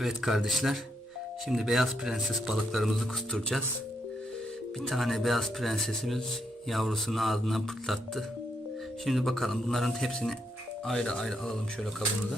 Evet kardeşler. Şimdi beyaz prenses balıklarımızı kusturacağız. Bir tane beyaz prensesimiz yavrusunu ağzından pırtlattı. Şimdi bakalım bunların hepsini ayrı ayrı alalım şöyle kabımıza.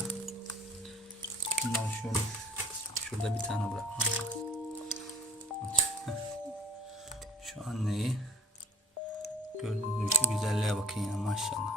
Bunlar şöyle. Şurada bir tane bırakmam. Şu anneyi gördüğünüz şu güzelliğe bakın ya maşallah.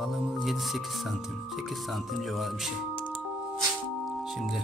Balığımız 7-8 santim. 8 santim civarı bir şey. Şimdi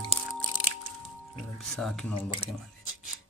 şöyle bir sakin ol bakayım annecik.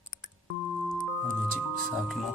Annecik bir sakin ol.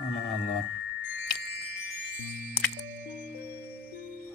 Aman Allah.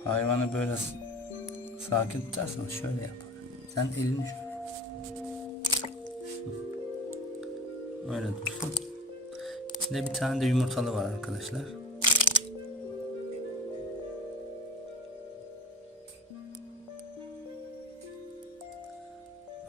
Hayvanı böyle sakin tutarsan şöyle yap. Sen elini şöyle. Hı. Öyle dursun. İçinde bir tane de yumurtalı var arkadaşlar.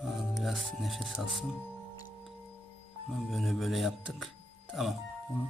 Biraz nefes alsın. Hemen böyle böyle yaptık. Tamam. Bunu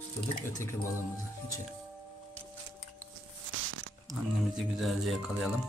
tutulduk öteki balığımızı içelim. Annemizi güzelce yakalayalım.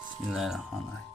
Bismillahirrahmanirrahim.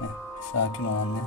Heh, sakin ol anne.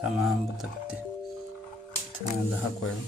Tamam bu da bitti. Bir tane daha koyalım.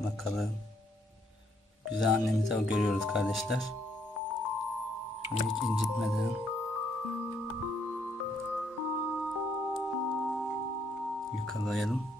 Bakalım. Güzel annemizi görüyoruz kardeşler. Hiç incitmeden. Yakalayalım.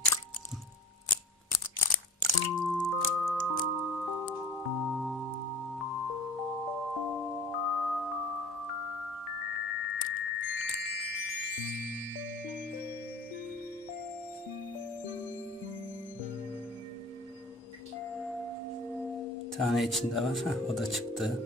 Tane içinde var. Heh, o da çıktı.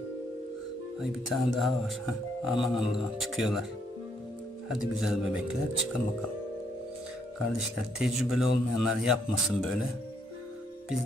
Ay bir tane daha var. Heh, aman Allah'ım çıkıyorlar. Hadi güzel bebekler çıkın bakalım. Kardeşler tecrübeli olmayanlar yapmasın böyle. Biz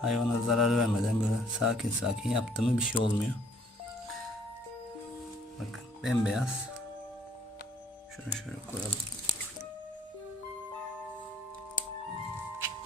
hayvana zarar vermeden böyle sakin sakin yaptı mı bir şey olmuyor. Bakın bembeyaz. Şunu şöyle koyalım.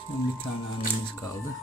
Şimdi bir tane annemiz kaldı.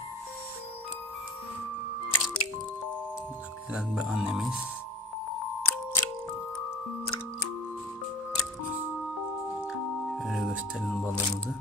Güzel bir annemiz. Şöyle gösterelim balığımızı.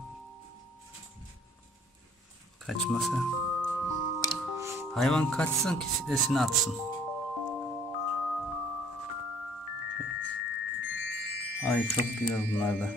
Kaçmasa. Hayvan kaçsın ki stresini atsın. Ay çok güzel bunlar da.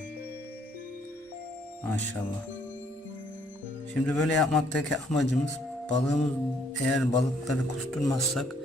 Maşallah. Şimdi böyle yapmaktaki amacımız balığımız eğer balıkları kusturmazsak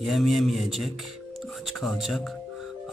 yem yemeyecek, aç kalacak.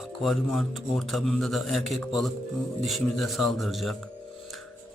Akvaryum ort- ortamında da erkek balık dişimize saldıracak.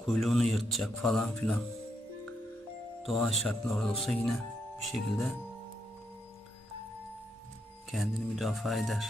Kuyruğunu yırtacak falan filan. Doğal şartlar olsa yine bir şekilde kendini müdafaa eder.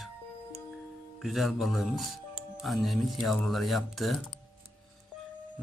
Güzel balığımız annemiz yavruları yaptı.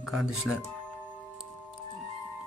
Kardeşler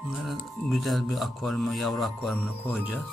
Bunları güzel bir akvaryuma, yavru akvaryumuna koyacağız.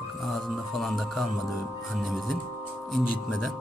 Bakın ağzında falan da kalmadı annemizin. incitmeden.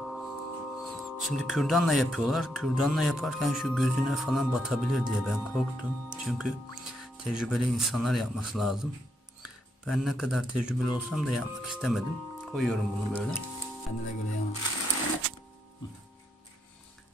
Şimdi kürdanla yapıyorlar. Kürdanla yaparken şu gözüne falan batabilir diye ben korktum. Çünkü tecrübeli insanlar yapması lazım. Ben ne kadar tecrübeli olsam da yapmak istemedim. Koyuyorum bunu böyle. Kendine göre yana.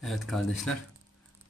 Evet kardeşler.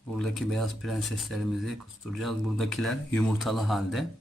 Buradaki beyaz prenseslerimizi kusturacağız. Buradakiler yumurtalı halde.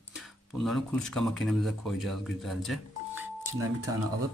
Bunları kuluçka makinemize koyacağız güzelce. İçinden bir tane alıp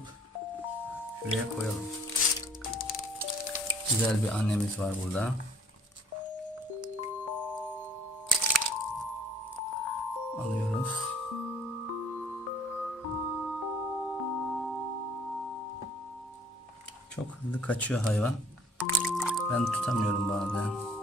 şuraya koyalım. Güzel bir annemiz var burada. Alıyoruz. Çok hızlı kaçıyor hayvan. Ben tutamıyorum bazen.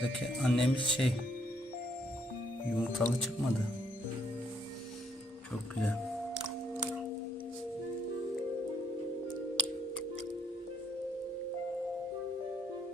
Buradaki annemiz şey yumurtalı çıkmadı. Çok güzel.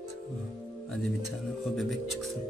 Tamam. Hadi bir tane o bebek çıksın.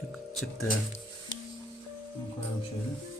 Çık, çıktı. Koyalım şöyle.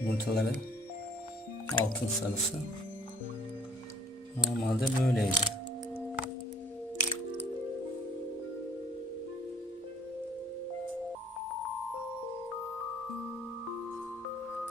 Yumurtaları altın sarısı. Normalde böyleydi.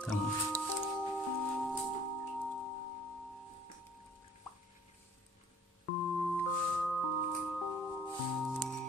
Tamam.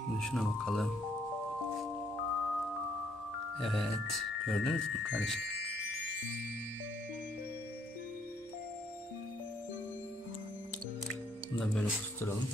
Şimdi şuna bakalım. Evet. Gördünüz mü kardeşler? Bunu da böyle kusturalım.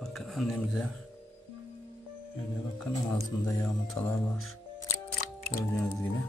Bakın annemize Şöyle bakın ağzında yumurtalar var. Gördüğünüz gibi.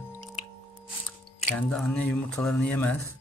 Kendi anne yumurtalarını yemez.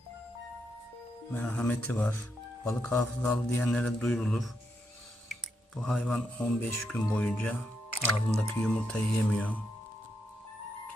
Merhameti var. Balık hafızalı diyenlere duyurulur. Bu hayvan 15 gün boyunca ağzındaki yumurtayı yemiyor.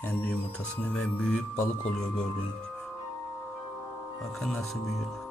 Kendi yumurtasını ve büyük balık oluyor gördüğünüz gibi. Bakın nasıl büyüyor.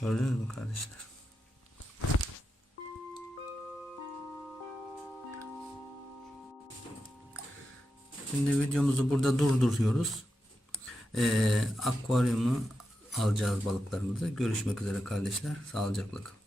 Gördünüz mü kardeşler? Şimdi videomuzu burada durduruyoruz. Ee, akvaryumu alacağız balıklarımızı. Görüşmek üzere kardeşler. Sağlıcakla kalın.